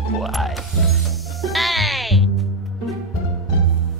Boy.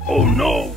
Oh no!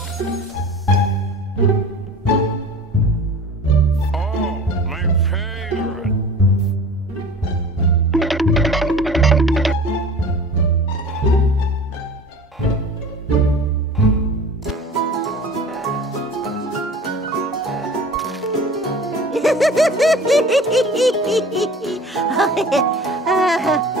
I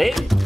at it.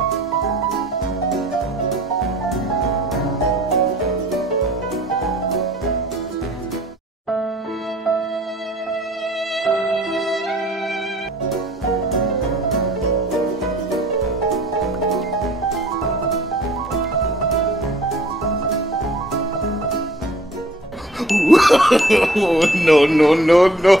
no, no, no, no.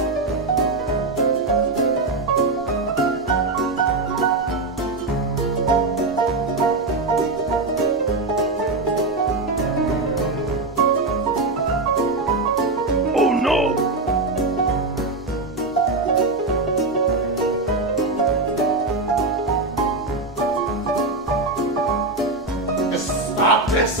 this,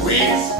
please?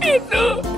Eso.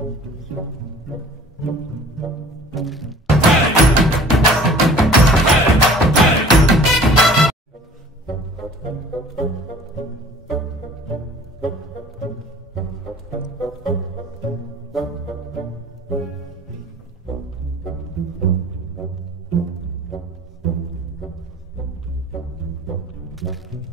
Ha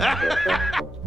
ha ha!